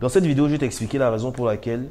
Dans cette vidéo, je vais t'expliquer la raison pour laquelle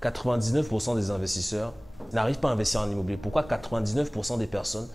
99% des investisseurs n'arrivent pas à investir en immobilier. Pourquoi 99% des personnes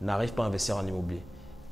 n'arrivent pas à investir en immobilier?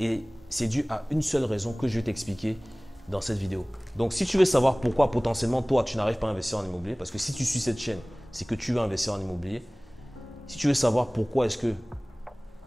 Et c'est dû à une seule raison que je vais t'expliquer dans cette vidéo. Donc, si tu veux savoir pourquoi potentiellement toi, tu n'arrives pas à investir en immobilier, parce que si tu suis cette chaîne, c'est que tu veux investir en immobilier. Si tu veux savoir pourquoi est-ce que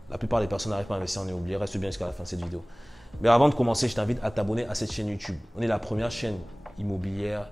la plupart des personnes n'arrivent pas à investir en immobilier, reste bien jusqu'à la fin de cette vidéo. Mais avant de commencer, je t'invite à t'abonner à cette chaîne YouTube. On est la première chaîne immobilière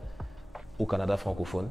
au Canada francophone.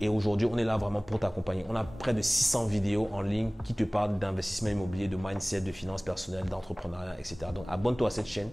Et aujourd'hui, on est là vraiment pour t'accompagner. On a près de 600 vidéos en ligne qui te parlent d'investissement immobilier, de mindset, de finances personnelles, d'entrepreneuriat, etc. Donc, abonne-toi à cette chaîne.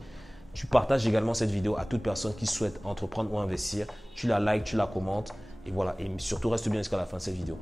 Tu partages également cette vidéo à toute personne qui souhaite entreprendre ou investir. Tu la likes, tu la commentes. Et voilà. Et surtout, reste bien jusqu'à la fin de cette vidéo.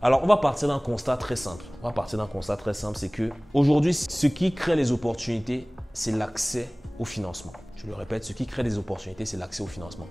Alors, on va partir d'un constat très simple. On va partir d'un constat très simple, c'est que aujourd'hui, ce qui crée les opportunités, c'est l'accès au financement. Je le répète, ce qui crée les opportunités, c'est l'accès au financement.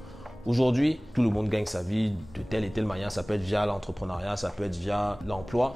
Aujourd'hui, tout le monde gagne sa vie de telle et telle manière. Ça peut être via l'entrepreneuriat, ça peut être via l'emploi.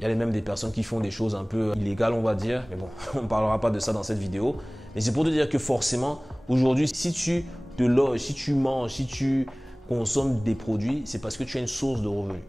Il y a même des personnes qui font des choses un peu illégales, on va dire. Mais bon, on ne parlera pas de ça dans cette vidéo. Mais c'est pour te dire que forcément, aujourd'hui, si tu te loges, si tu manges, si tu consommes des produits, c'est parce que tu as une source de revenus.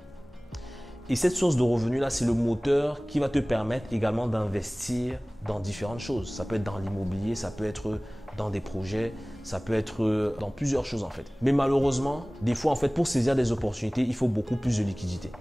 Et cette source de revenus-là, c'est le moteur qui va te permettre également d'investir dans différentes choses. Ça peut être dans l'immobilier, ça peut être dans des projets, ça peut être euh, dans plusieurs choses en fait. Mais malheureusement, des fois en fait, pour saisir des opportunités, il faut beaucoup plus de liquidité.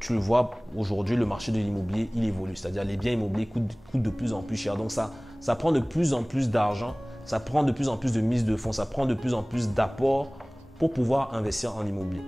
Tu le vois aujourd'hui, le marché de l'immobilier, il évolue. C'est-à-dire les biens immobiliers coûtent, de plus en plus cher. Donc ça, ça prend de plus en plus d'argent, ça prend de plus en plus de mise de fonds, ça prend de plus en plus d'apports pour pouvoir investir en immobilier.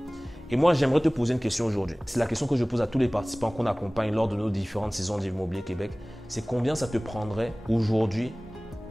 Et moi, j'aimerais te poser une question aujourd'hui. C'est la question que je pose à tous les participants qu'on accompagne lors de nos différentes saisons d'immobilier Québec. C'est combien ça te prendrait aujourd'hui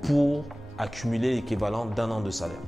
pour accumuler l'équivalent d'un an de salaire?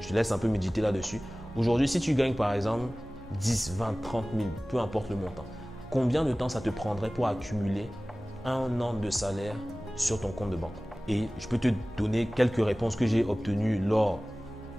Je te laisse un peu méditer là-dessus. Aujourd'hui, si tu gagnes par exemple 10, 20, 30 000, peu importe le montant, combien de temps ça te prendrait pour accumuler un an de salaire sur ton compte de banque? Et je peux te donner quelques réponses que j'ai obtenues lors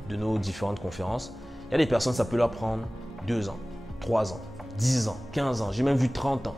de nos différentes conférences. Il y a des personnes, ça peut leur prendre 2 ans, 3 ans, 10 ans, 15 ans, j'ai même vu 30 ans.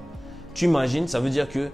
Tu imagines, ça veut dire que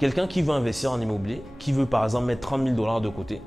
Quelqu'un qui veut investir en immobilier, qui veut par exemple mettre 30 000 dollars de côté,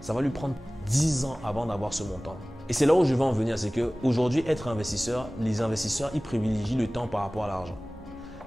ça va lui prendre 10 ans avant d'avoir ce montant. Et c'est là où je veux en venir, c'est qu'aujourd'hui, être investisseur, les investisseurs, ils privilégient le temps par rapport à l'argent.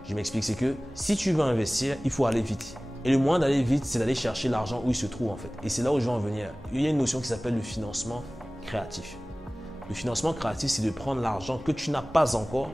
Je m'explique, c'est que si tu veux investir, il faut aller vite. Et le moyen d'aller vite, c'est d'aller chercher l'argent où il se trouve en fait. Et c'est là où je veux en venir. Il y a une notion qui s'appelle le financement créatif. Le financement créatif, c'est de prendre l'argent que tu n'as pas encore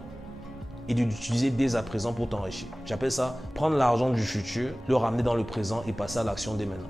et de l'utiliser dès à présent pour t'enrichir. J'appelle ça prendre l'argent du futur, le ramener dans le présent et passer à l'action dès maintenant.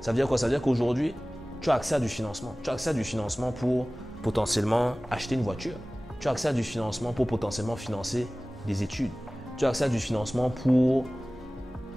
Ça veut dire quoi? Ça veut dire qu'aujourd'hui, tu as accès à du financement. Tu as accès à du financement pour potentiellement acheter une voiture. Tu as accès à du financement pour potentiellement financer des études. Tu as accès à du financement pour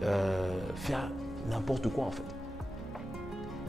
euh, faire n'importe quoi en fait.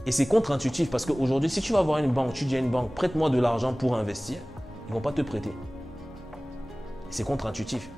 Et c'est contre-intuitif parce qu'aujourd'hui, si tu vas voir une banque, tu dis à une banque, prête-moi de l'argent pour investir, ils ne vont pas te prêter. C'est contre-intuitif.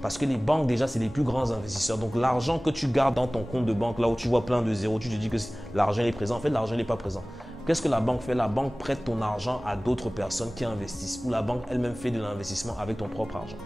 Parce que les banques, déjà, c'est les plus grands investisseurs. Donc, l'argent que tu gardes dans ton compte de banque, là où tu vois plein de zéros, tu te dis que l'argent est présent. En fait, l'argent n'est pas présent. Qu'est-ce que la banque fait? La banque prête ton argent à d'autres personnes qui investissent. Ou la banque elle-même fait de l'investissement avec ton propre argent.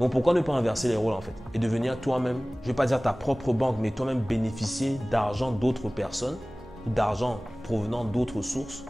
Donc, pourquoi ne pas inverser les rôles, en fait Et devenir toi-même, je ne vais pas dire ta propre banque, mais toi-même bénéficier d'argent d'autres personnes, d'argent provenant d'autres sources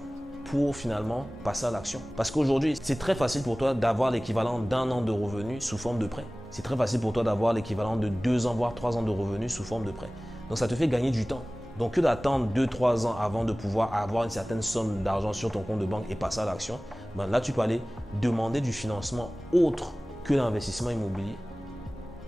pour finalement passer à l'action. Parce qu'aujourd'hui, c'est très facile pour toi d'avoir l'équivalent d'un an de revenus sous forme de prêt. C'est très facile pour toi d'avoir l'équivalent de deux ans, voire trois ans de revenus sous forme de prêt. Donc ça te fait gagner du temps. Donc que d'attendre deux, trois ans avant de pouvoir avoir une certaine somme d'argent sur ton compte de banque et passer à l'action, ben là tu peux aller demander du financement autre que l'investissement immobilier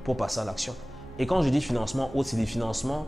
pour passer à l'action. Et quand je dis financement autre, c'est des financements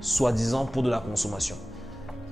soi-disant pour de la consommation.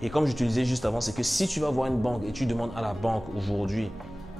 Et comme je te disais juste avant, c'est que si tu vas voir une banque et tu demandes à la banque aujourd'hui,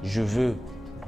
je veux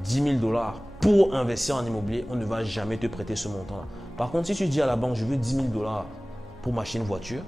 10 000 dollars pour investir en immobilier, on ne va jamais te prêter ce montant-là. Par contre, si tu dis à la banque, je veux 10 000 dollars pour m'acheter une voiture,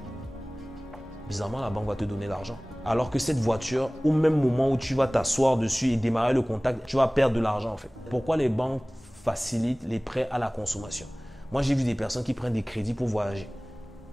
bizarrement, la banque va te donner l'argent. Alors que cette voiture, au même moment où tu vas t'asseoir dessus et démarrer le contact, tu vas perdre de l'argent en fait. Pourquoi les banques facilitent les prêts à la consommation? Moi, j'ai vu des personnes qui prennent des crédits pour voyager,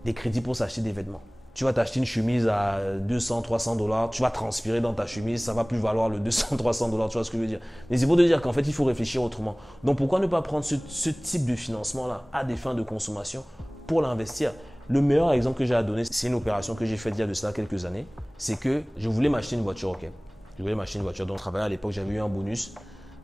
des crédits pour s'acheter des vêtements. Tu vas t'acheter une chemise à 200, 300 dollars, tu vas transpirer dans ta chemise, ça va plus valoir le 200, 300 dollars, tu vois ce que je veux dire. Mais c'est pour te dire qu'en fait, il faut réfléchir autrement. Donc pourquoi ne pas prendre ce, ce type de financement-là à des fins de consommation pour l'investir? Le meilleur exemple que j'ai à donner, c'est une opération que j'ai faite il y a de cela quelques années. C'est que je voulais m'acheter une voiture, ok Je voulais m'acheter une voiture. Donc, je travaillais à l'époque, j'avais eu un bonus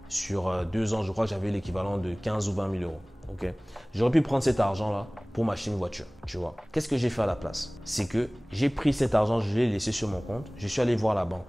sur euh, deux ans. Je crois que j'avais l'équivalent de 15 ou 20 000 euros. Ok. J'aurais pu prendre cet argent-là pour m'acheter une voiture. Tu vois. Qu'est-ce que j'ai fait à la place? C'est que j'ai pris cet argent, je l'ai laissé sur mon compte. Je suis allé voir la banque.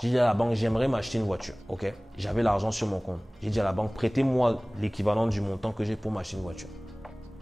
J'ai dit à la banque, j'aimerais m'acheter une voiture. Ok? J'avais l'argent sur mon compte. J'ai dit à la banque, prêtez-moi l'équivalent du montant que j'ai pour m'acheter une voiture.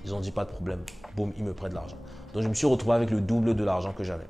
Ils ont dit pas de problème. Boum, ils me prêtent l'argent. Donc je me suis retrouvé avec le double de l'argent que j'avais.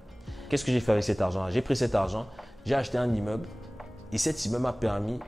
Qu'est-ce que j'ai fait avec cet argent J'ai pris cet argent, j'ai acheté un immeuble et cet immeuble m'a permis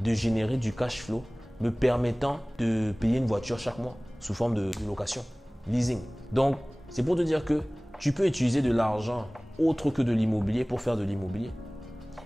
de générer du cash flow me permettant de payer une voiture chaque mois sous forme de location, leasing. Donc, c'est pour te dire que tu peux utiliser de l'argent autre que de l'immobilier pour faire de l'immobilier.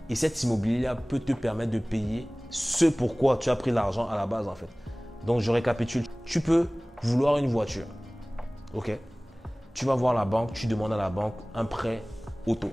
Et cet immobilier-là peut te permettre de payer ce pourquoi tu as pris l'argent à la base en fait. Donc, je récapitule. Tu peux vouloir une voiture. OK? Tu vas voir la banque, tu demandes à la banque un prêt auto.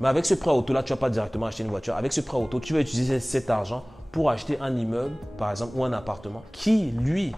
Mais avec ce prêt auto-là, tu ne vas pas directement acheter une voiture. Avec ce prêt auto, tu vas utiliser cet argent pour acheter un immeuble, par exemple, ou un appartement, qui, lui,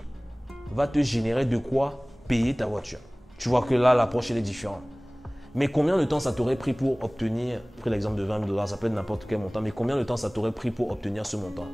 va te générer de quoi payer ta voiture. Tu vois que là, l'approche, elle est différente. Mais combien de temps ça t'aurait pris pour obtenir, pris l'exemple de 20 000 dollars, ça peut être n'importe quel montant, mais combien de temps ça t'aurait pris pour obtenir ce montant?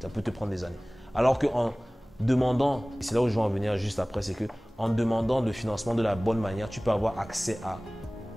Ça peut te prendre des années. Alors qu'en demandant, c'est là où je vais en venir juste après, c'est que en demandant le financement de la bonne manière, tu peux avoir accès à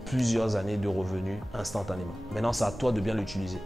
plusieurs années de revenus instantanément. Maintenant, c'est à toi de bien l'utiliser.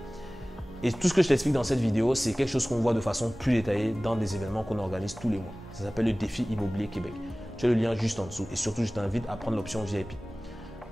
Et tout ce que je t'explique dans cette vidéo, c'est quelque chose qu'on voit de façon plus détaillée dans des événements qu'on organise tous les mois. Ça s'appelle le défi immobilier Québec. Tu as le lien juste en dessous. Et surtout, je t'invite à prendre l'option VIP.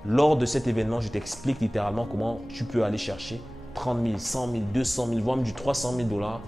Lors de cet événement, je t'explique littéralement comment tu peux aller chercher 30 000, 100 000, 200 000, voire même du 300 000 dollars,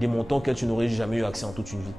des montants auxquels tu n'aurais jamais eu accès en toute une vie.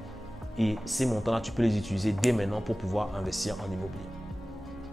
Et ces montants-là, tu peux les utiliser dès maintenant pour pouvoir investir en immobilier.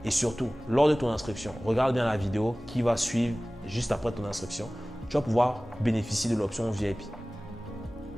Et surtout, lors de ton inscription, regarde bien la vidéo qui va suivre juste après ton inscription. Tu vas pouvoir bénéficier de l'option VIP.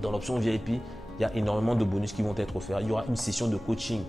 Dans l'option VIP, il y a énormément de bonus qui vont être offerts. Il y aura une session de coaching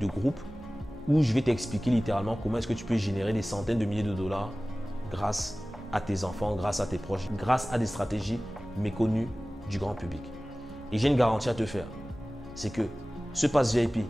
de groupe où je vais t'expliquer littéralement comment est-ce que tu peux générer des centaines de milliers de dollars grâce à tes enfants, grâce à tes proches, grâce à des stratégies méconnues du grand public. Et j'ai une garantie à te faire. C'est que ce pass VIP,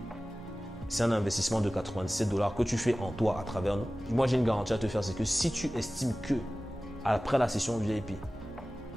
c'est un investissement de 97 dollars que tu fais en toi à travers nous. Moi, j'ai une garantie à te faire, c'est que si tu estimes que après la session VIP,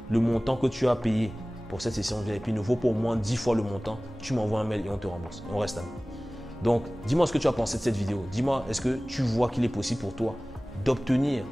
le montant que tu as payé pour cette session VIP ne vaut pas au moins 10 fois le montant, tu m'envoies un mail et on te rembourse. on reste amis. Donc, dis-moi ce que tu as pensé de cette vidéo. Dis-moi, est-ce que tu vois qu'il est possible pour toi d'obtenir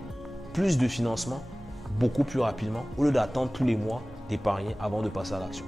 plus de financement beaucoup plus rapidement au lieu d'attendre tous les mois d'épargner avant de passer à l'action?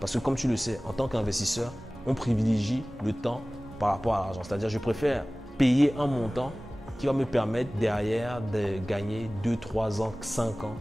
Parce que comme tu le sais, en tant qu'investisseur, on privilégie le temps par rapport à l'argent. C'est-à-dire, je préfère payer un montant qui va me permettre derrière de gagner 2, 3 ans, 5 ans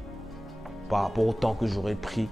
par rapport au temps que j'aurais pris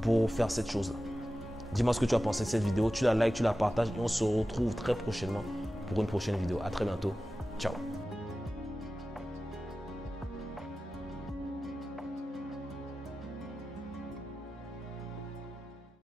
pour faire cette chose-là. Dis-moi ce que tu as pensé de cette vidéo. Tu la likes, tu la partages et on se retrouve très prochainement pour une prochaine vidéo. À très bientôt. Ciao.